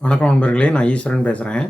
வணக்கம் நண்பர்களே நான் ஈஸ்வரன் பேசுகிறேன்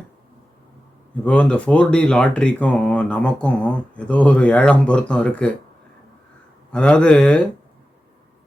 இப்போ இந்த ஃபோர் டி லாட்ரிக்கும் நமக்கும் ஏதோ ஒரு ஏழாம் பொருத்தம் இருக்குது அதாவது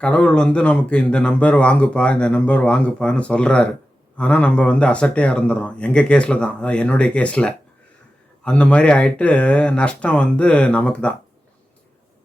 கடவுள் வந்து நமக்கு இந்த நம்பர் வாங்குப்பா இந்த நம்பர் வாங்குப்பான்னு சொல்கிறாரு ஆனால் நம்ம வந்து அசட்டே இறந்துடுறோம் எங்கள் கேஸில் தான். அதான் என்னுடைய கேஸில் அந்த மாதிரி ஆயிட்டு நஷ்டம் வந்து நமக்கு தான்.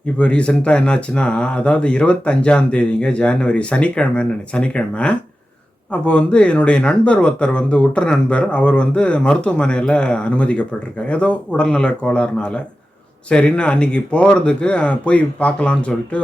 இப்போ ரீசெண்டாக என்னாச்சுன்னா அதாவது இருபத்தஞ்சாம் தேதிங்க ஜனவரி சனிக்கிழமைன்னு சனிக்கிழமை அப்போ வந்து என்னுடைய நண்பர் ஒருத்தர் வந்து உற்ற நண்பர் அவர் வந்து மருத்துவமனையில் அனுமதிக்கப்பட்டிருக்கார். ஏதோ உடல்நல கோளாறுனால. சரின்னு அன்றைக்கி போகிறதுக்கு போய் பார்க்கலான்னு சொல்லிட்டு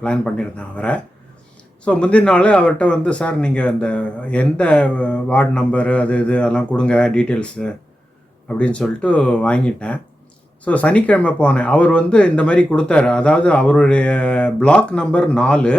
பிளான் பண்ணியிருந்தேன் அவரை. ஸோ முந்தின நாள் அவர்கிட்ட வந்து சார் நீங்கள் அந்த எந்த வார்டு நம்பரு அது இது அதெல்லாம் கொடுங்க டீட்டெயில்ஸு அப்படின்னு சொல்லிட்டு வாங்கிட்டேன். ஸோ சனிக்கிழமை போனேன். அவர் வந்து இந்த மாதிரி கொடுத்தாரு. அதாவது அவருடைய பிளாக் நம்பர் நாலு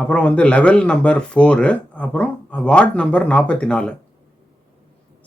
அப்புறம் வந்து லெவல் நம்பர் ஃபோரு அப்புறம் வார்டு நம்பர் நாற்பத்தி நாலு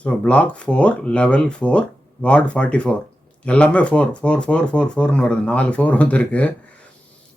so block four level four ward forty four எல்லாமே ஃபோர் ஃபோர் ஃபோர் ஃபோர் ஃபோர்னு வருது. நாலு ஃபோர் வந்துருக்கு.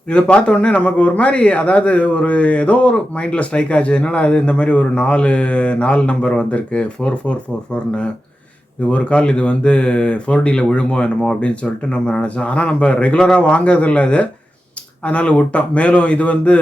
இதை பார்த்தோடனே நமக்கு ஒரு மாதிரி அதாவது ஒரு ஏதோ ஒரு மைண்டில் ஸ்ட்ரைக் ஆச்சு. என்னடா அது இந்த மாதிரி ஒரு நாலு நாலு நம்பர் வந்திருக்கு. ஃபோர் ஃபோர் ஃபோர் ஃபோர்னு இது ஒரு கால் இது வந்து ஃபோர் டியில் விழுமோ என்னமோ அப்படின்னு சொல்லிட்டு நம்ம நினச்சோம். ஆனால் நம்ம ரெகுலராக வாங்குறதில்ல அது. அதனால் விட்டோம். மேலும் இது வந்து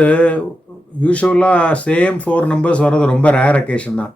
யூஸ்வலாக சேம் ஃபோர் நம்பர்ஸ் வர்றது ரொம்ப ரேர் அக்கேஷன் தான்.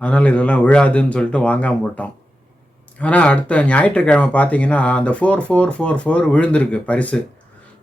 அதனால் இதெல்லாம் விழாதுன்னு சொல்லிட்டு வாங்காம விட்டோம். ஆனால் அடுத்த ஞாயிற்றுக்கிழமை பார்த்தீங்கன்னா அந்த ஃபோர் ஃபோர் ஃபோர் ஃபோர் விழுந்திருக்கு பரிசு.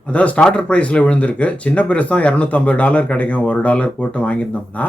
அதாவது ஸ்டார்டர் ப்ரைஸில் விழுந்திருக்கு. சின்ன பரிசு தான் இரநூத்தம்பது டாலர் கிடைக்கும். ஒரு டாலர் போட்டு வாங்கியிருந்தோம்னா.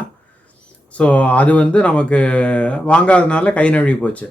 ஸோ அது வந்து நமக்கு வாங்காதனால கை நழுவி போச்சு.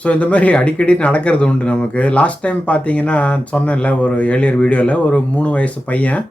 ஸோ இந்த மாதிரி அடிக்கடி நடக்கிறது உண்டு நமக்கு. லாஸ்ட் டைம் பார்த்தீங்கன்னா சொன்னேன்ல ஒரு ஏழியர் வீடியோவில் ஒரு மூணு வயசு பையன்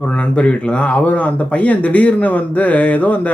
ஒரு நண்பர் வீட்டில் தான். அவர் அந்த பையன் திடீர்னு வந்து ஏதோ அந்த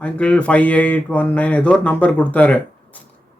uncle five eight one nine ஏதோ ஒரு நம்பர் கொடுத்தாரு.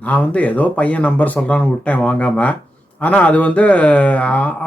நான் வந்து ஏதோ பையன் நம்பர் சொல்கிறான்னு விட்டேன் வாங்காமல் ஆனால் அது வந்து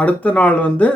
அடுத்த நாள் வந்து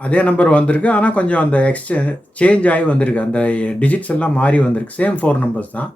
அதே நம்பர் வந்திருக்கு. ஆனால் கொஞ்சம் அந்த எக்ஸ்சே சேஞ்ச் ஆகி வந்திருக்கு. அந்த டிஜிட்ஸ் எல்லாம் மாறி வந்திருக்கு. சேம் ஃபோர் நம்பர்ஸ் தான்.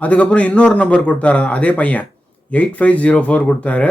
அதுக்கப்புறம் இன்னொரு நம்பர் கொடுத்தாரு அதே பையன். எயிட் ஃபைவ் ஜீரோ ஃபோர் கொடுத்தாரு.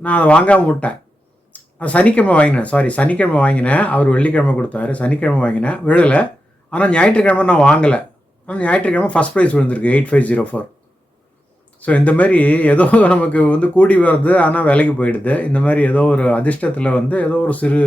நான் அதை வாங்காமல் விட்டேன். அது சனிக்கிழமை வாங்கினேன். சாரி சனிக்கிழமை வாங்கினேன். அவர் வெள்ளிக்கிழமை கொடுத்தாரு. சனிக்கிழமை வாங்கினேன். விழலை. ஆனால் ஞாயிற்றுக்கிழமை நான் வாங்கலை. ஆனால் ஞாயிற்றுக்கிழமை ஃபஸ்ட் ப்ரைஸ் விழுந்திருக்கு eight five zero four. So இந்த மாதிரி ஏதோ நமக்கு வந்து கூடி வருது. ஆனால் விலைக்கு போயிடுது. இந்த மாதிரி ஏதோ ஒரு அதிர்ஷ்டத்தில் வந்து ஏதோ ஒரு சிறு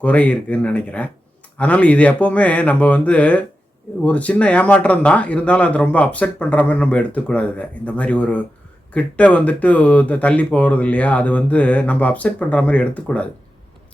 குறை இருக்குதுன்னு நினைக்கிறேன். அதனால் இது எப்போவுமே நம்ம வந்து ஒரு சின்ன ஏமாற்றம் தான். இருந்தாலும் அது ரொம்ப அப்செட் பண்ணுற மாதிரி நம்ம எடுத்துக்கூடாது இந்த மாதிரி ஒரு கிட்ட வந்துட்டு த- தள்ளி போகிறது இல்லையா அது வந்து நம்ம அப்செட் பண்ணுற மாதிரி எடுத்துக்கூடாது.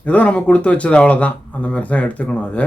ஏதோ நம்ம கொடுத்து வச்சது அவ்வளோதான் அந்த மாதிரி தான் எடுத்துக்கணும் அது.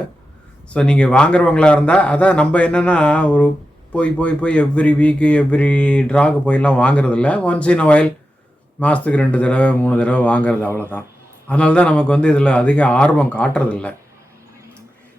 ஸோ நீங்கள் வாங்குறவங்களா இருந்தால் அதான் நம்ம என்னென்னா ஒரு போய் போய் போய் எவ்ரி வீக்கு எவ்ரி ட்ராக்கு போயெல்லாம் வாங்குறதில்ல. ஒன்ஸ் இன் வயல் மாதத்துக்கு ரெண்டு தடவை மூணு தடவை வாங்குறது அவ்வளோதான் அதனால தான் நமக்கு வந்து இதில் அதிக ஆர்வம் காட்டுறதில்ல.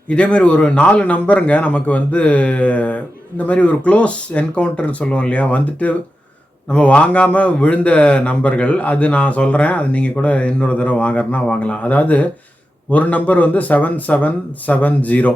இதேமாரி ஒரு நாலு நம்பருங்க நமக்கு வந்து இந்த மாதிரி ஒரு க்ளோஸ் என்கவுண்டர்னு சொல்லுவோம் இல்லையா? வந்துட்டு நம்ம வாங்காமல் விழுந்த நம்பர்கள் அது நான் சொல்கிறேன் அது நீங்கள் கூட இன்னொரு தடவை வாங்குறதுனா வாங்கலாம். அதாவது ஒரு நம்பர் வந்து செவன் செவன் செவன் ஜீரோ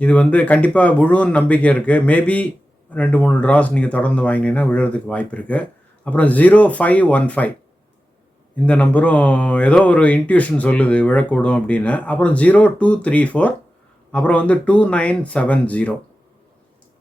இது வந்து கண்டிப்பாக விழுவும் நம்பிக்கை இருக்குது மேபி ரெண்டு மூணு ட்ராஸ் நீங்கள் தொடர்ந்து வாங்கினீங்கன்னா விழுறதுக்கு வாய்ப்பு இருக்குது அப்புறம் ஜீரோ ஃபைவ் ஒன் ஃபைவ் இந்த நம்பரும் ஏதோ ஒரு இன்ட்யூஷன் சொல்லுது விழக்கூடும் அப்படின்னு. அப்புறம் ஜீரோ டூ த்ரீ ஃபோர் அப்புறம் வந்து டூ நைன் செவன் ஜீரோ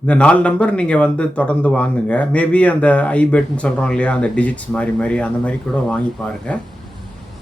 இந்த நாலு நம்பர் நீங்கள் வந்து தொடர்ந்து வாங்குங்க. மேபி அந்த ஐபெட்னு சொல்கிறோம் இல்லையா அந்த டிஜிட்ஸ் மாதிரி மாதிரி அந்த மாதிரி கூட வாங்கி பாருங்கள்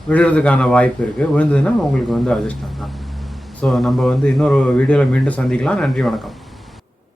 விழுறதுக்கான வாய்ப்பு இருக்குது விழுந்ததுன்னா உங்களுக்கு வந்து அதிர்ஷ்டம் தான் ஸோ நம்ம வந்து இன்னொரு வீடியோவில் மீண்டும் சந்திக்கலாம். நன்றி வணக்கம்.